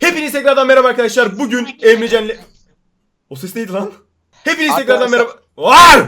Hepiniz tekrardan merhaba arkadaşlar. Bugün Emrecan'la... O ses neydi lan? Hepiniz tekrardan Arkadaşlar- merhaba... Var!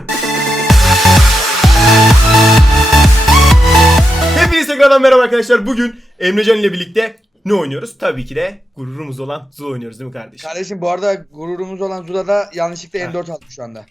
Hepiniz tekrardan merhaba arkadaşlar. Bugün Emrecan ile birlikte ne oynuyoruz? Tabii ki de gururumuz olan Zul oynuyoruz değil mi kardeşim? Kardeşim bu arada gururumuz olan Zula'da yanlışlıkla M4 aldım şu anda.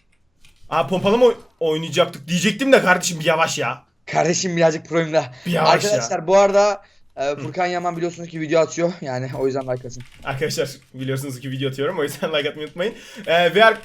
Aa pompalı mı oy- oynayacaktık diyecektim de kardeşim bir yavaş ya. Kardeşim birazcık proyum da. Bir yavaş ya. Arkadaşlar bu arada e, Furkan Yaman biliyorsunuz ki video atıyor. Yani o yüzden like atın. Arkadaşlar biliyorsunuz ki video atıyorum o yüzden like atmayı unutmayın. Ee, ve ar-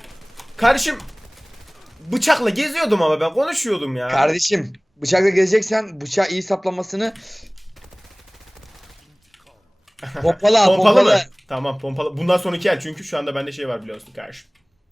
kardeşim bıçakla geziyordum ama ben konuşuyordum ya. Kardeşim bıçakla gezeceksen bıçağı iyi saplamasını Pompalı al, Pompalı, mı? Tamam pompalı. Bundan sonraki el çünkü şu anda bende şey var biliyorsun kardeşim.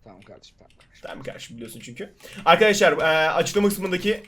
Tamam kardeşim tamam. kardeşim. Tamam kardeşim biliyorsun çünkü. Arkadaşlar e, açıklama kısmındaki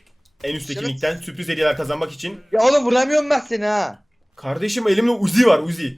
en üstteki Evet. linkten sürpriz hediyeler kazanmak için. Ya oğlum vuramıyorum ben seni ha. Kardeşim elimde Uzi var Uzi.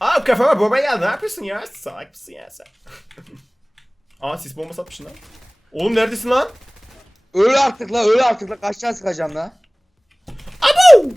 Aa kafama bomba geldi. Ne yapıyorsun ya? Salak mısın ya sen? Aa sis bombası atmışsın lan. Oğlum neredesin lan? Öyle artık la öyle artık la kaç tane sıkacağım la. Abo!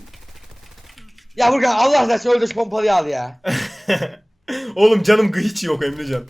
Ya Furkan Allah razı olsun şu pompalıyı al ya. Oğlum canım hiç yok Emrecan.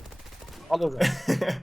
Al o zaman.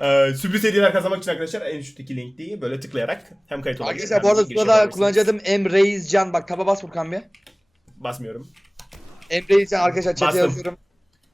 Ee, sürpriz hediyeler kazanmak için arkadaşlar en üstteki linkteyi böyle tıklayarak hem kayıt olabilir. Arkadaşlar bu arada yapabilirsiniz. kullanıcı adım Emreizcan. Bak taba bas Furkan bir. Basmıyorum. Emreizcan arkadaşlar chat'e Bastım. yazıyorum.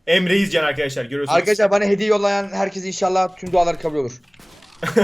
Emre İzcan arkadaşlar görüyorsunuz. Arkadaşlar bana hediye yollayan herkes inşallah tüm duaları kabul olur.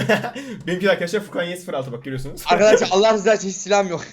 Benimki de arkadaşlar Furkan Y06 bak görüyorsunuz. Arkadaşlar Allah rızası için hiç silahım yok.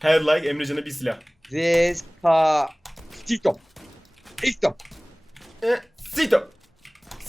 Her like Emrecan'a bir silah. Zeska... Tito. Tito. E,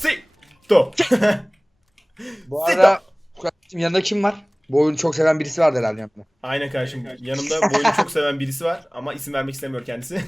Sito. Sito. Bu arada Furkan'cığım yanında kim var? Bu oyunu çok seven birisi vardı herhalde yanında. Aynen kardeşim. Yanımda bu oyunu çok seven birisi var ama isim vermek istemiyor kendisi.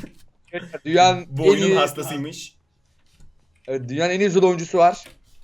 Dünyanın bu en oyunun iyi, hastasıymış Evet, dünyanın en iyi Zula oyuncusu var.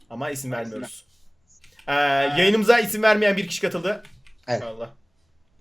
ama isim vermiyoruz. Ee, yayınımıza isim vermeyen bir kişi katıldı. Evet. Allah.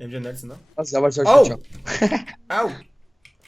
Emrecan neredesin lan? Nasıl yavaş yavaş Au. Au.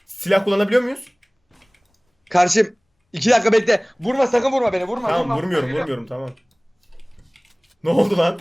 Silah kullanabiliyor muyuz? Karşım. İki dakika bekle. Vurma sakın vurma beni. Vurma Tamam vurma. vurmuyorum vurmuyorum tamam. Ne oldu lan?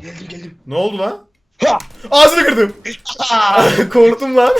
Geldim geldim. Ne oldu lan? Ha! Ağzını kırdım. Korktum lan.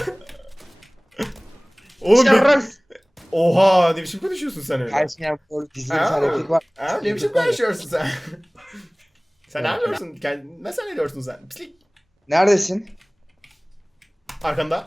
Oğlum ben... Şerref. Oha ne biçim konuşuyorsun sen öyle? Bu dizide bir Ha? tane replik var. Ha, ne biçim konuşuyorsun sen? sen ne yapıyorsun? Kend- Ne zannediyorsun sen? Pislik. Neredesin? Arkanda.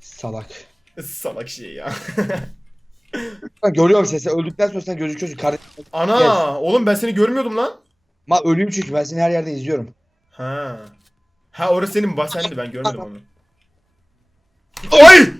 Salak. Salak şey ya. Ben görüyorum sesi. Öldükten sonra sen gözüküyorsun. Kardeşim. Ana Gel. oğlum ben seni görmüyordum lan. Ma ölüyüm çünkü ben seni her yerde izliyorum. Ha. Ha orası senin basendi ben görmedim onu. Ay!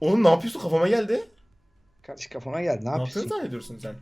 Oğlum ne yapıyorsun kafama geldi. Kardeş kafama geldi. Ne Ne yapıyorsun? yapıyorsun zannediyorsun sen?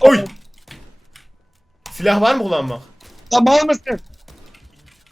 Oy! Silah var mı kullanmak? Tamam mısın?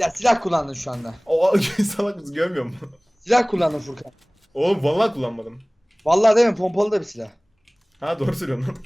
Ya silah kullandın şu anda. O salak mısın görmüyor musun? Silah kullandın Furkan. Oğlum vallahi kullanmadım. Vallahi değil mi? Pompalı da bir silah. Ha doğru söylüyorsun lan.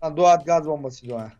Ha, dua et gaz bombası dua.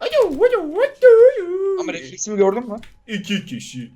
Ayo, ayo, ayo. Ama refleksimi gördün mü? İki kişi.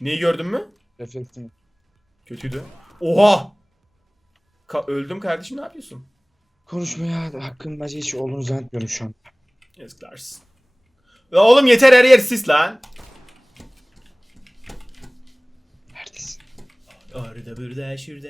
Neyi gördün mü? Refleksimi. Kötüydü. Oha! Ka- öldüm kardeşim ne yapıyorsun? Konuşmaya hakkın bence hiç olduğunu zannetmiyorum şu an. Yazıklarsın. Ya oğlum yeter her yer sis lan. Neredesin? Orada burada şurada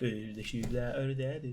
Burada şurada orada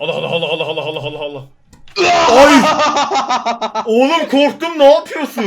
Allah Allah Allah Allah Allah Allah Allah Allah. Ay! Oğlum korktum ne yapıyorsun?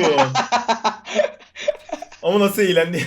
Ama nasıl eğlendi.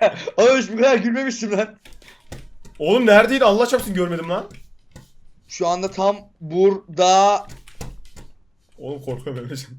Oğlum hiç bu kadar gülmemiştim lan. Oğlum neredeydi Allah çarpsın görmedim lan. Şu anda tam burada Oğlum korkuyorum Emrecan.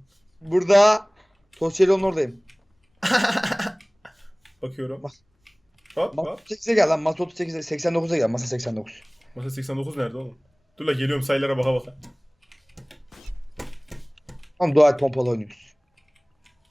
burada Tosyelon'un oradayım. Bakıyorum. Bak. Hop Masa hop. 38'e gel lan. Masa 38'e 89'a gel. Masa 89. Masa 89 nerede oğlum? Dur la geliyorum sayılara baka baka. Tamam dua et pompalı oynuyoruz.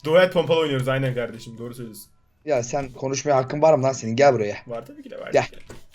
Duet pompalı oynuyoruz aynen kardeşim doğru söylüyorsun. Ya sen konuşmaya hakkın var mı lan senin? Gel buraya. Var tabii ki de var. Gel.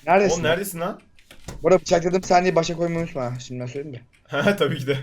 Neredesin? Oğlum neredesin lan? Burada bıçakladım saniye başa koymayı unutma. ha. Şimdiden söyleyeyim de. Ha tabii ki de.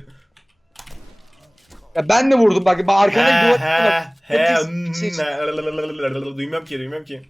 Ya ben de vurdum bak. bak arkadaki He duvar. he he. Hepsi- hmm, şey- ne- Duymuyorum ki duymuyorum ki.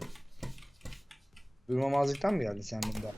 Durmamazlıktan mı geldin sen bunda?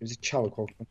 Bizi çal korktum.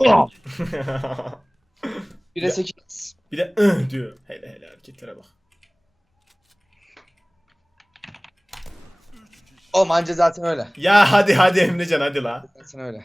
Bir de 8. bir de ıh diyor. Hele hele hareketlere bak. Oğlum anca zaten öyle. Ya hadi hadi Emrecan hadi la. Zaten öyle.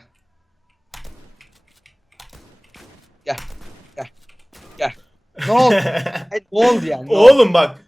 Gel. Gel. Gel. Ne oldu? Ne oldu yani? Ne oldu? Oğlum bak.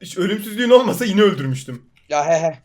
Hiç ölümsüzlüğün olmasa yine öldürmüştüm. Ya he he.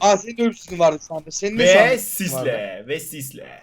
Aa senin de ölümsüzlüğün vardı anda. Senin de şu anda Ve sisle. Ve sisle.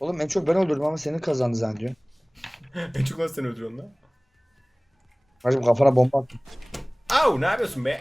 Oğlum en çok ben öldürdüm ama senin kazandı zannediyor. en çok nasıl sen öldürüyorsun lan? Hacım kafana bomba attım. Au ne yapıyorsun be?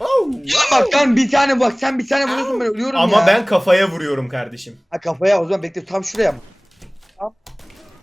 Au. Ya bak sen bir tane bak sen bir tane vuruyorsun ben ölüyorum Ama ya. ben kafaya vuruyorum kardeşim. Ha kafaya o zaman bekle tam şuraya mı?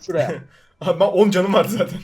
Şuraya. Abi ben 10 canım vardı zaten.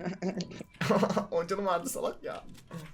10 canım vardı salak ya.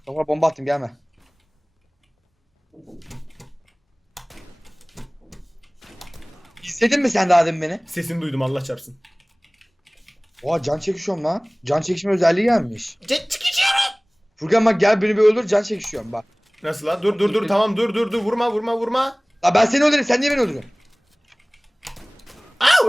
Kafana bomba attım gelme. İzledin mi sen daha demin beni? Sesini duydum Allah çarpsın. Oha can çekişiyorum lan. Can çekişme özelliği gelmiş. Jet çıkışıyorum. Furkan bak gel beni bir öldür can çekişiyorum bak. Nasıl lan? Dur dur dur tamam dur dur dur vurma vurma vurma. La ben seni öldürürüm sen niye beni öldürüyorsun?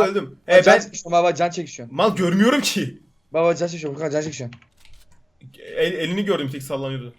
Öldüm. E, can ben çekişiyorum baba can çekişiyorum. mal görmüyorum ki. Baba can çekişiyorum Furkan can çekişiyorum. El, elini gördüm tek sallanıyordu.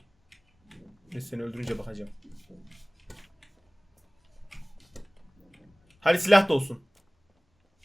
Neyse seni öldürünce bakacağım. Hadi silah da olsun.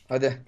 Hadi.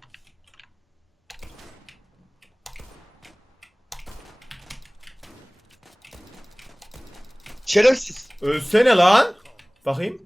Şerefsiz. Ölsene lan. Bakayım.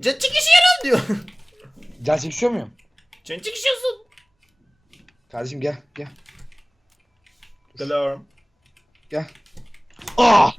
Can çıkışıyorum diyor. Can çekişiyor muyum? Can çıkışıyorsun. Kardeşim gel gel. Alarm. Gel. Ah!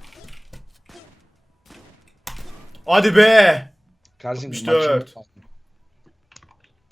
Hadi be. Kardeşim 64.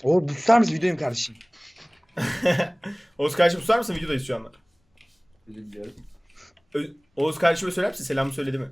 Oo bu tutar mısın videoyum kardeşim? Oğuz kardeşim susar mısın? Videodayız şu anda. Özür diliyorum. Ö- Oğuz kardeşime söyler misin? Selamı söyledi mi?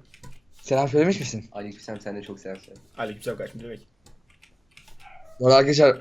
Selam söylemiş misin? Aleykümselam sen de çok selam söyle. Aleykümselam kardeşim demek. Doğru arkadaşlar.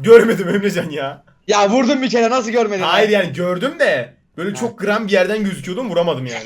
Görmedim Emrecan ya. Ya vurdum bir kere nasıl görmedin? Hayır ya? yani gördüm de böyle çok gram bir yerden gözüküyordum vuramadım yani.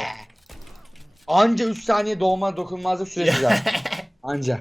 Anca 3 saniye doğma dokunmazlık süresi zaten. Anca.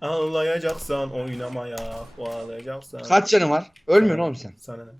Ağlayacaksan oynamaya, ağlayacaksan. Kaç canın var? Ölmüyorsun oğlum sen. Sana ne?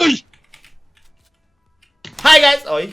Uy! Hi guys. Oy.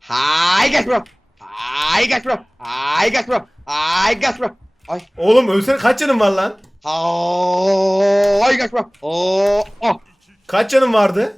Hi guys bro. Hi guys bro. Hi guys bro. Hi guys bro. Ay. Oğlum ölsene kaç canın var lan? Hi guys bro. Oh, oh. Kaç canın vardı?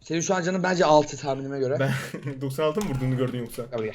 Senin şu an canın bence 6 tahminime göre. Ben 96 mı vurduğunu gördün yoksa? Gel buraya.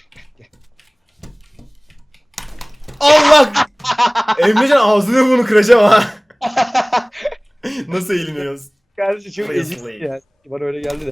Allah! Emrecan ağzını bunu kıracağım ha. Nasıl eğleniyoruz? Kardeşim çok please. ya. Bana öyle geldi de.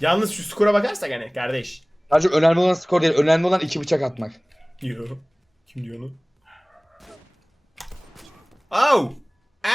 Yalnız şu skora bakarsak hani kardeş. Kardeşim önemli olan skor değil. Önemli olan iki bıçak atmak. Yo. Kim diyor onu? Au!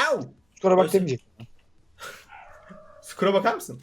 Au! Skora bak Nasıl? demeyecek. Skora bakar mısın?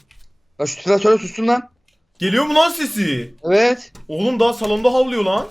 Ya şu sıra söyle sussun lan. Geliyor mu lan sesi? Evet. Oğlum daha salonda havlıyor lan.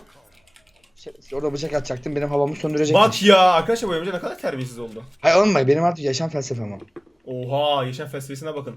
Şey, orada bıçak atacaktım benim havamı söndürecektin. Bak ya arkadaşlar bu Emre ne kadar terbiyesiz oldu. Hayır oğlum bak benim artık yaşam felsefem o. Oha yaşam felsefesine bakın.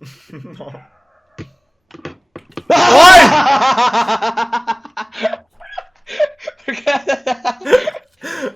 Ay!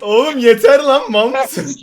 Oğlum yeter lan mal mısın?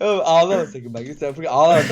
Oğlum ağlama sakın bak lütfen Furkan ağlama.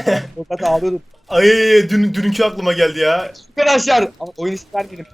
Fakat ağlıyordum. Ay dün, dünkü aklıma geldi ya. Arkadaşlar oyun ister benim.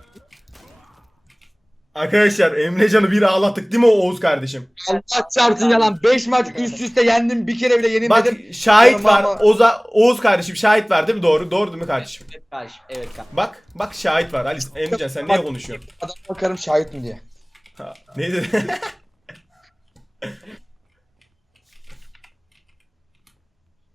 Arkadaşlar Emrecan'ı bir ağlattık değil mi Oğuz kardeşim? Allah çarpsın yalan. 5 maç üst üste yendim. Bir kere bile Bak yenilmedim. şahit var. ama- Oza, Oğuz kardeşim şahit var değil mi? Doğru. Doğru değil mi kardeşim? Evet kardeşim evet kardeşim. Bak bak şahit var. Ali Emrecan sen niye konuşuyorsun? Adam bakarım şahit mi diye. Ha, neydi?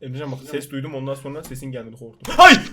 Emrecan bak ses duydum ondan sonra sesin gelmedi korktum. Hay!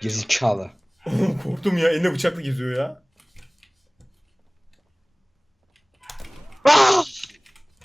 Gerizekalı. Oğlum korktum ya eline bıçakla geziyor ya. Ah!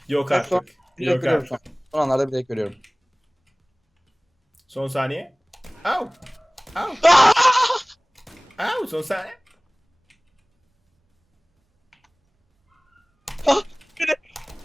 Yok Bak artık. Yok artık. son. Son anlarda bir dakika görüyorum. Son saniye. Au. Au. Aa son saniye.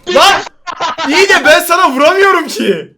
Lan! İyi de ben sana vuramıyorum ki.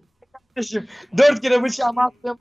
Kardeşim 4 kere bıçağımı attım.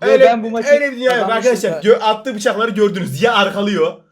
Öyle, ben bu maçı öyle bir dünya yok arkadaşlar. da. Gö- attığı bıçakları gördünüz. Ya arkalıyor.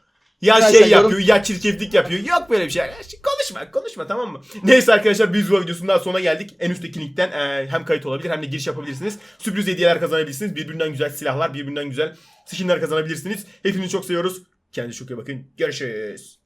Ya Arkadaşlar, şey yorum- yapıyor ya çirkeflik yapıyor. Yok böyle bir şey. Konuşma konuşma tamam mı? Neyse arkadaşlar biz bu videosundan sonuna geldik. En üstteki linkten e, hem kayıt olabilir hem de giriş yapabilirsiniz. Sürpriz hediyeler kazanabilirsiniz. Birbirinden güzel silahlar, birbirinden güzel skinler kazanabilirsiniz. Hepinizi çok seviyoruz. Kendinize çok iyi bakın. Görüşürüz.